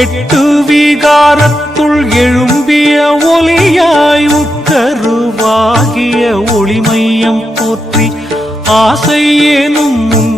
எட்டு விகாரத்துள் எழும்பிய ஒளியாய் உட்கருவாகிய ஒளிமையம் போற்றி ஆசை எனும் முன்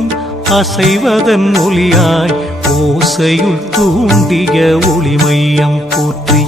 அசைவதன் ஒளியாய் ஓசையுள் தூண்டிய ஒளிமையம் போற்றி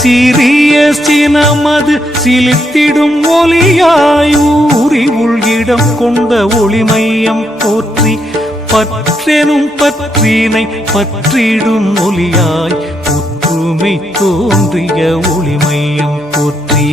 சிறிய சினமது சிலித்திடும் ஒளியாய் ஊறி உள்கிடம் கொண்ட ஒளிமையம் போற்றி பற்றெனும் பற்றினை பற்றிடும் ஒளியாய் ஒற்றுமை தோன்றிய ஒளிமையம் போற்றி.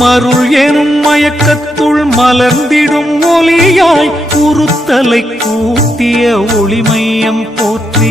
மருள் எனும் மயக்கத்துள் மலர்ந்திடும் ஒளியாய் உறுத்தலை கூட்டிய ஒளிமையம் போற்றி.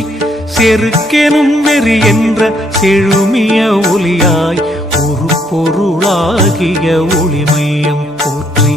செருக்கெனும் வெறி என்ற செழுமிய ஒளியாய் ஒரு பொருளாகிய ஒளிமையம் போற்றி.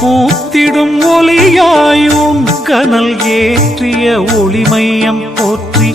பூத்திடும் ஒளியாயும் கனல் ஏற்றிய ஒளிமையம் போற்றி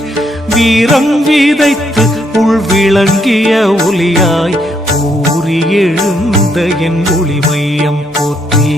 வீரம் விதைத்து உள் விளங்கிய ஒளியாய் ஊறி எழுந்த என் ஒளிமையம் போற்றி.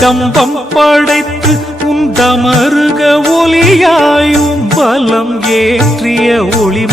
டம்பம் படைத்து உந்தமருக ஒளியாயும் பலம் ஏற்றிய ஒளி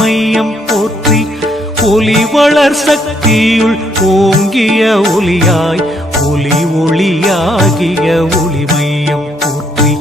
ஒளி வளர் சக்தியுள் ஓங்கிய ஒளியாய் ஒளி ஒளியாகிய ஒளி மையம் போற்றி.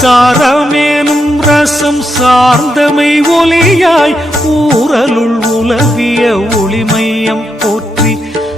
சாரமேனும் ரசம் சார்ந்தமை ஒளியாய் ஊரலுள் உலவிய ஒளிமையம் போற்றி.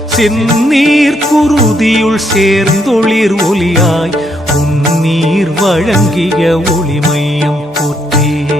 செந்நீர் குருதியுள் சேர்ந்தொளிர் ஒளியாய் உன்னீர் வழங்கிய ஒளிமையம் போற்றியே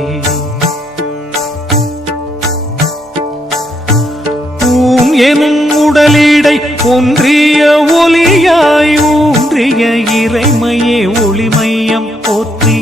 எனும் உடலீடை ஒன்றிய ஒளியாய் ஊன்றிய இறைமையே ஒளிமையம் போற்றி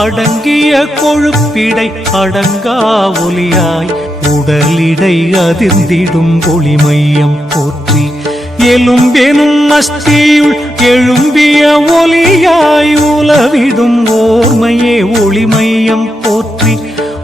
அடங்கிய கொழுப்பிடை அடங்கா ஒளியாய் உடலிடை அதிர்ந்திடும் ஒளிமையம் போற்றி எலும்பெனும் அஸ்தியுள் எழும்பிய ஒளியாய் உலவிடும் ஓர்மையே ஒளிமையம் போற்றி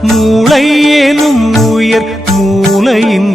மூளை எனும் உயர் மூளையின்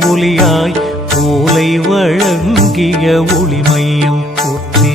மூளை வழங்கிய ஒளிமையும் போற்றி.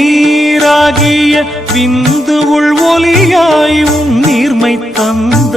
வெண்ணீராகிய விந்து உள் ஒளியாய் உன் நீர்மை தந்த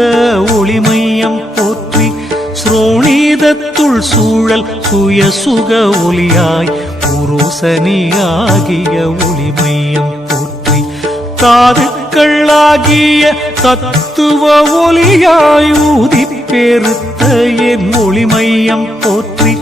ஒளிமையம் போற்றி ஸ்ரோணீதத்துள் சூழல் சுய சுக ஒளியாய் புரோசனியாகிய ஒளிமையம் போற்றி தாதுக்களாகிய தத்துவ ஒளியாய் ஊதி பெருத்த என் மொழி மையம் போற்றி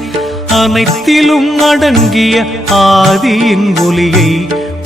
அனைத்திலும் அடங்கிய ஆதியின் ஒளியை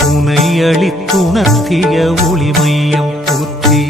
உனை அளித்துணர்த்திய ஒளி மையம் போற்றி.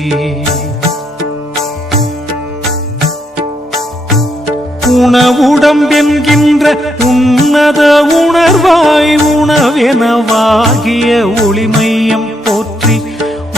உணவுடம்பென்கின்ற உன்னத உணர்வாய் உணவெனவாகிய ஒளிமையம் போற்றி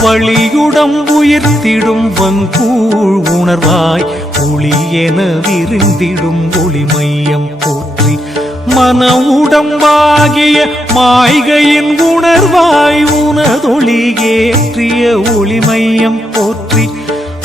வழியுடம் உயிர்த்திடும் வங்கூழ் உணர்வாய் ஒளி என விரிந்திடும் ஒளிமையம் போற்றி மன உடம்பாகிய மாய்கையின் உணர்வாய் உனதொளி ஏற்றிய ஒளிமையம் போற்றி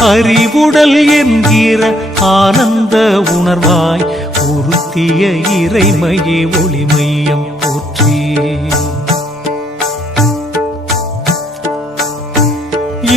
அறிவுடல் என்கிற ஆனந்த உணர்வாய் உறுத்திய இறைமையே ஒளிமையம் போற்றி.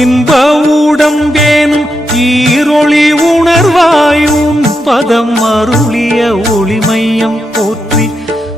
இன்ப உடம்பேனும் ஈரொளி உணர்வாயும் பதம் அருளிய ஒளிமையம் போற்றி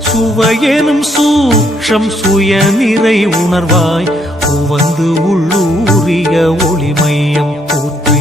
சுவையெனும் சூக்ஷம் சுய நிறை உணர்வாய் உவந்து உள்ளூரிய ஒளிமையம் போற்றி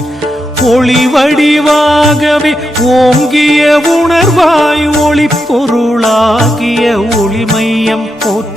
ஒளி வடிவாகவே ஓங்கிய உணர்வாய் ஒளி பொருளாகிய ஒளிமையம் போற்றி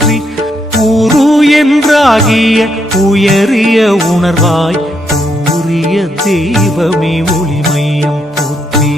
என்றாகிய உயரிய உணர்வாய் கூறிய தெய்வமே ஒளிமையம் போற்றி.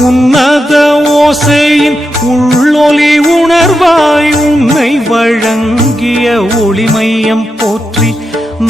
உன்னத ஓசையின் உள்ளொலி உணர்வாய் உன்னை வழங்கிய ஒளிமையம் போற்றி.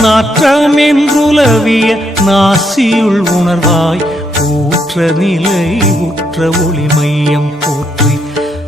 நாற்றமென்றுலவிய நாசியுள் உணர்வாய் ஊற்ற நிலை உற்ற ஒளிமையம் போற்றி.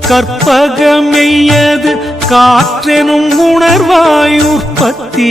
கற்பகமெய்யது காற்றெனும் உணர்வாய் உற்பத்தி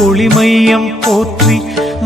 ஒளிமையம் போற்றி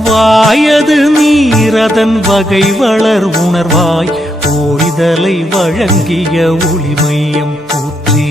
வாயது நீரதன் வகை வளர் உணர்வாய் ஓய்தலை வழங்கிய ஒளிமையம் போற்றி.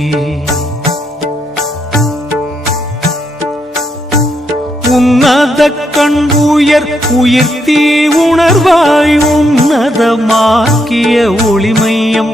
உன்னத கண் உயர் உயிர்த்தி உணர்வாய் உன்னதமாக்கிய ஒளிமையம்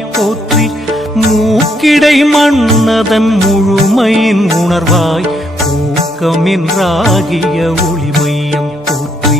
மூக்கிடை மன்னதன் முழுமையின் உணர்வாய் ஊக்கமென்றாகிய ஒளிமையம் போற்றி.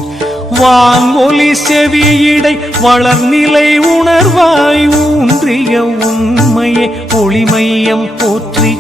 வான்மொழி செவியிடை வளர்நிலை உணர்வாய் ஊன்றிய உண்மையே ஒளிமையம் போற்றி.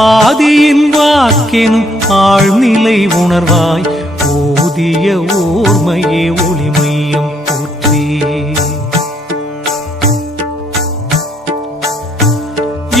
ஆதியின் வாக்கெனும் ஆழ்நிலை உணர்வாய் போதிய ஓர்மையே ஒளிமையம்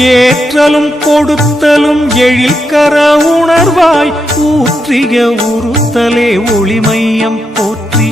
ஏற்றலும் கொடுத்தலும் எழில்கர உணர்வாய் ஊற்றிய உறுத்தலே ஒளிமையம் போற்றி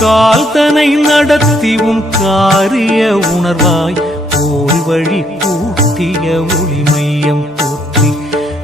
கால்தனை நடத்திவும் காரிய உணர்வாய் போல் வழி கூட்டிய ஒளிமையம் போற்றி.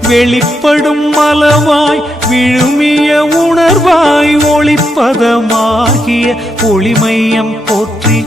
வெளிப்படும் மலவாய் விழுமிய உணர்வாய் ஒளிப்பதமாகிய ஒளிமையம் போற்றி.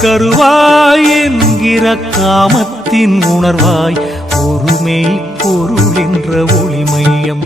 கருவாய் என்கிற காமத்தை காமத்தின் உணர்வாய் ஒருமை பொருள் என்ற ஒளிமையம்